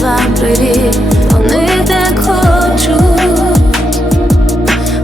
вам привіт, вони так хочуть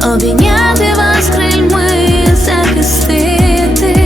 обійняти вас крильми, захистити,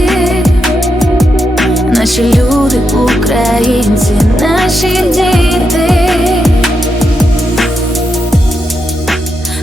наші люди, українці, наші діти,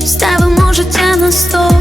ставимо життя на стол,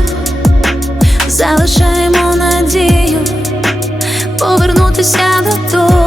залишаємо надію повернутися до того.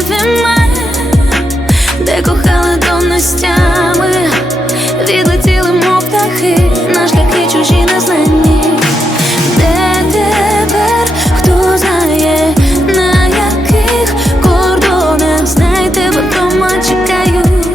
живемо, де кохали донестями, відлетіли мов птахи, наш таки чужі незнані, де тепер хто знає, на яких кордонах знай тебе вдома чекають,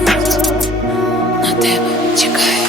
на тебе чекають.